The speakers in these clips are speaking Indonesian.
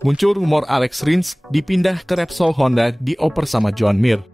muncul rumor Alex Rins dipindah ke Repsol Honda dioper sama John Mir.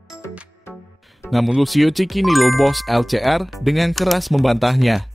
Namun Lucio Cicinilo bos LCR dengan keras membantahnya.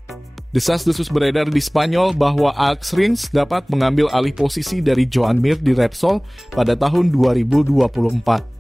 Desas-desus beredar di Spanyol bahwa Alex Rins dapat mengambil alih posisi dari Joan Mir di Repsol pada tahun 2024.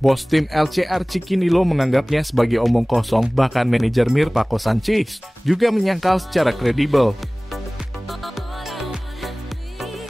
Bos tim LCR Cikinilo menganggapnya sebagai omong kosong, bahkan manajer Mir Paco Sanchez juga menyangkal secara kredibel.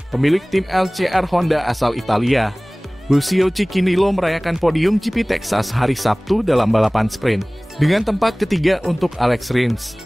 Pemilik tim LCR Honda asal Italia, Lucio Cikinilo merayakan podium GP Texas hari Sabtu dalam balapan sprint, dengan tempat ketiga untuk Alex Rins.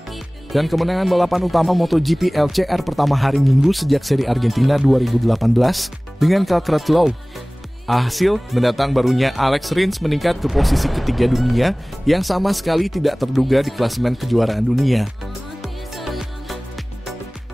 Dan kemenangan balapan utama MotoGP LCR pertama hari Minggu sejak seri Argentina 2018 dengan Calcrat Low Hasil, mendatang barunya Alex Rins meningkat ke posisi ketiga dunia yang sama sekali tidak terduga di klasemen kejuaraan dunia.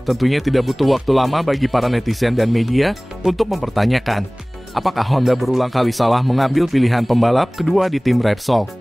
Tentunya tidak butuh waktu lama bagi para netizen dan media untuk mempertanyakan, apakah Honda berulang kali salah mengambil pilihan pembalap kedua di tim Repsol.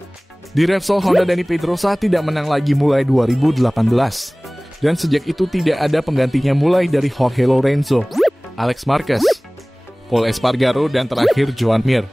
Di Repsol, Honda Dani Pedrosa tidak menang lagi mulai 2018. Dan sejak itu tidak ada penggantinya mulai dari Jorge Lorenzo, Alex Marquez, Paul Espargaro, dan terakhir Joan Mir.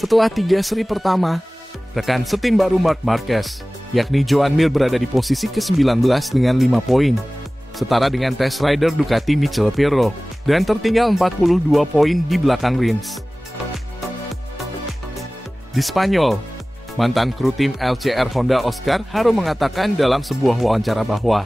Setelah tiga seri pertama, rekan setim baru Mark Marquez, yakni Joan Mir berada di posisi ke-19 dengan 5 poin, setara dengan test rider Ducati Michel Pirro, dan tertinggal 42 poin di belakang Rins. Di Spanyol, mantan kru tim LCR Honda Oscar Haro mengatakan dalam sebuah wawancara bahwa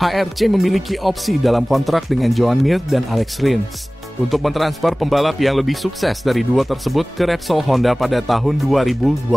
HRC memiliki opsi dalam kontrak dengan Joan Mir dan Alex Rins untuk mentransfer pembalap yang lebih sukses dari dua tersebut ke Repsol Honda pada tahun 2024.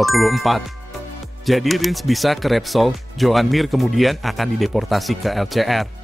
Jadi Rins bisa ke Repsol, Joan Mir kemudian akan dideportasi ke LCR.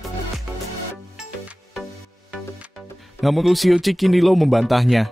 Namun Lucio Cicinilo membantahnya.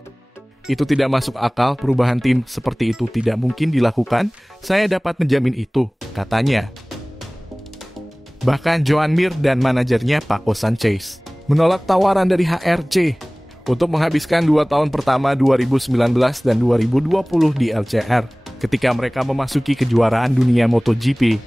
Itu tidak masuk akal, perubahan tim seperti itu tidak mungkin dilakukan, saya dapat menjamin itu, katanya. Bahkan Joan Mir dan manajernya Paco Sanchez menolak tawaran dari HRC untuk menghabiskan dua tahun pertama 2019 dan 2020 di LCR ketika mereka memasuki kejuaraan dunia MotoGP.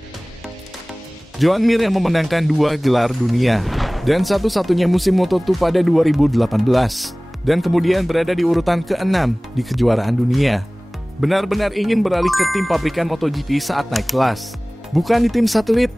Joan Mir yang memenangkan dua gelar dunia dan satu-satunya musim Moto2 pada 2018 dan kemudian berada di urutan ke-6 di kejuaraan dunia. Benar-benar ingin beralih ke tim pabrikan MotoGP saat naik kelas, bukan di tim satelit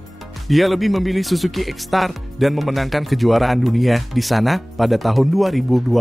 dia lebih memilih Suzuki X-Star dan memenangkan kejuaraan dunia di sana pada tahun 2020.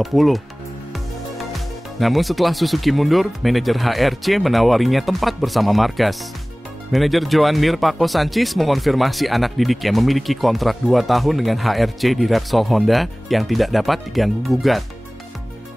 Namun setelah Suzuki mundur, manajer HRC menawarinya tempat bersama Marquez. Manajer Joan Mir Paco Sanchez mengonfirmasi anak didik yang memiliki kontrak 2 tahun dengan HRC di Repsol Honda yang tidak dapat diganggu-gugat.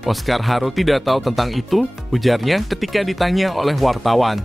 Oscar Haro tidak tahu tentang itu, ujarnya ketika ditanya oleh wartawan.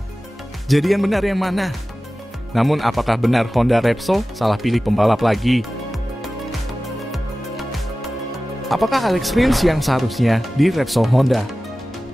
Jadi yang benar yang mana? Namun apakah benar Honda Repsol salah pilih pembalap lagi? Apakah Alex Rins yang seharusnya di Repsol Honda?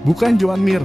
Bukan Joan Mir.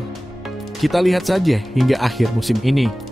Kita lihat saja hingga akhir musim ini.